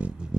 Mm-hmm.